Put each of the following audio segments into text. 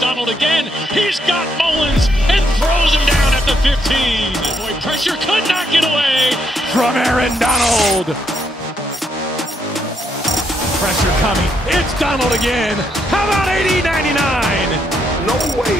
Donald again. He's got Mullens and throws him down at the 15. Boy, pressure could not get away from Aaron Donald. Pressure coming. It's Donald again. How about AD 99? No way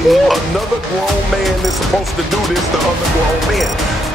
another grown man is supposed to do this to other grown men.